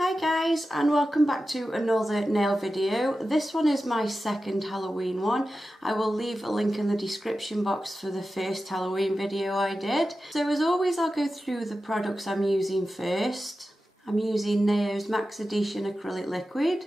Hi guys and welcome back to another nail video. This one is my second Halloween one. I will leave a link in the description box for the first Halloween video I did. So as always I'll go through the products I'm using first. I'm using Neo's Max Edition Acrylic Liquid,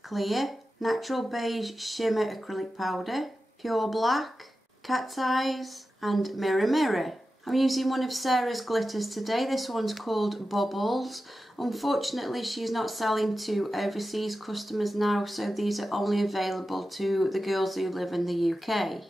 Clear, Natural Beige Shimmer Acrylic Powder, Pure Black, Cat's Eyes and Mirror Mirror. I'm using one of Sarah's glitters today. This one's called Bubbles. Unfortunately, she's not selling to overseas customers now, so these are only available to the girls who live in the UK.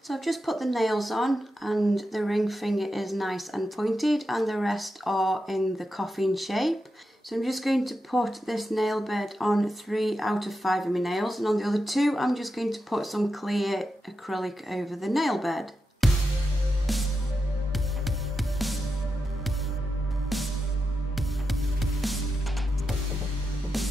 So I've just put the nails on and the ring finger is nice and pointed and the rest are in the coffin shape. So I'm just going to put this nail bed on three out of five of my nails and on the other two I'm just going to put some clear acrylic over the nail bed.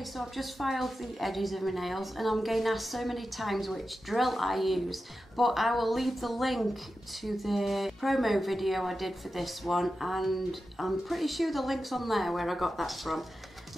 Okay, so I've just filed the edges of my nails and I'm getting asked so many times which drill I use, but I will leave the link to the promo video I did for this one and I'm pretty sure the link's on there where I got that from.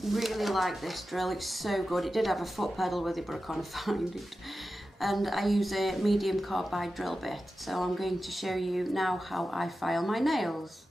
Really like this drill, it's so good. It did have a foot pedal with it, but I can't find it. And I use a medium carbide drill bit, so I'm going to show you now how I file my nails.